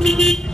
Mm-hmm.